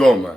вдома.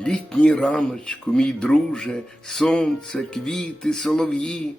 Літній раночку, мій друже, сонце, квіти, солов'ї,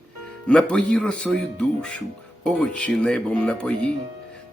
напої росою душу, очі небом напої,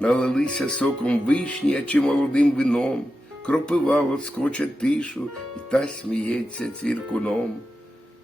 налилися соком вишні, а чи молодим вином, кропива лоскоче тишу, і та сміється цвіркуном.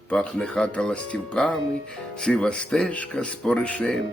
Пахне хата ластівками, сива стежка з поришем.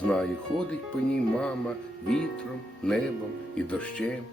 Знаю, ходить по ній мама вітром, небом і дощем.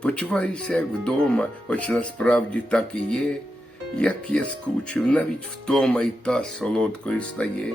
Почуваюся, як вдома, хоч насправді так і є. Як я скучив, навіть втома й та солодкою стає.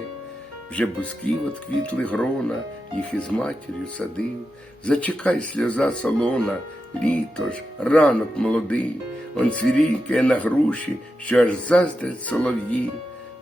Вже бусків от квітли грона, їх із матір'ю садив. Зачекай сльоза солона, літо ж, ранок молодий, он цвірінькає на груші, що аж заздрять солов'ї,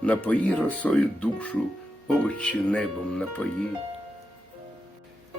напої росою душу, очі небом напої.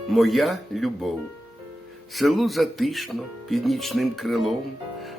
Моя любов. Селу затишно під нічним крилом,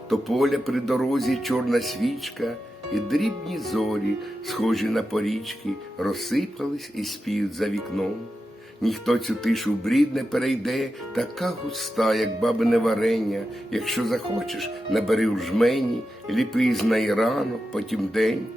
то поля при дорозі чорна свічка, і дрібні зорі, схожі на порічки, розсипались і спіють за вікном. Ніхто цю тишу брід не перейде, така густа, як бабине варення. Якщо захочеш, набери в жмені, ліпи з неї ранок, потім день.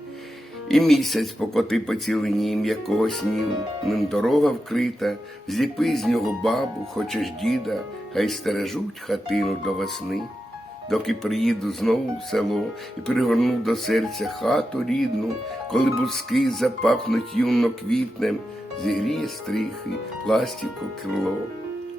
І місяць покоти по цілині м'якого снігу, ним дорога вкрита, зліпи з нього бабу, хочеш діда, хай стережуть хатину до весни. Доки приїду знову в село і пригорну до серця хату рідну, коли бузки запахнуть юно квітнем, зігріє стрихи, ластівку крило.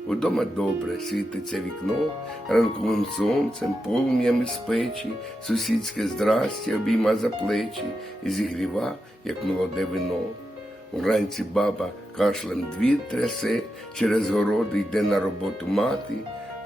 Удома добре світиться вікно, ранковим сонцем, полум'ям із печі, сусідське здрастя обійма за плечі і зігріва, як молоде вино. Уранці баба кашлем двір трясе, через городи йде на роботу мати,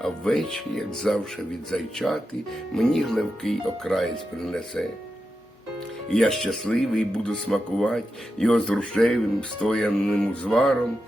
а ввечері, як завше від зайчати, мені гливкий окраєць принесе. І я щасливий буду смакувати його з рушевим, стояним узваром,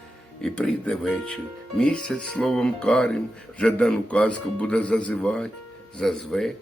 і прийде вечір, місяць словом карим, вже дану казку буде зазивать, зазве,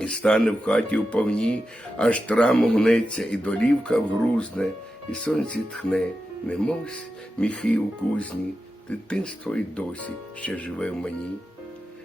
і стане в хаті уповні, аж траму гнеться, і долівка вгрузне, і сонце тхне, немовсь міхи у кузні, дитинство й досі ще живе в мені.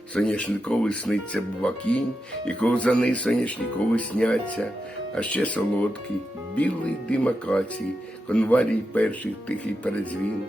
Соняшниковий сниться бува кінь, і ковзани соняшникові сняться, а ще солодкий, білий дим акації, конвалій перших тихий передзвін,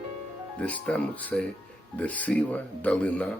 десь там усе, де сива далина,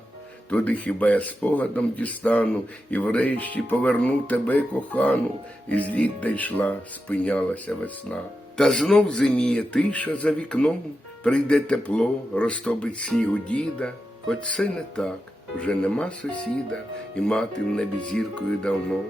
туди хіба я спогадом дістану, і врешті поверну тебе, кохану, і з літ йшла, спинялася весна. Та знов зиміє тиша за вікном, прийде тепло, розтопить снігу діда, хоч це не так. Вже нема сусіда, і мати в небі зіркою давно,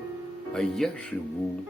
а я живу,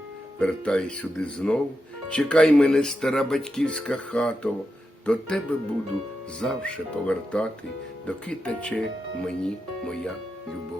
вертай сюди знов, чекай мене, стара батьківська хато, до тебе буду завше повертати, доки тече мені моя любов.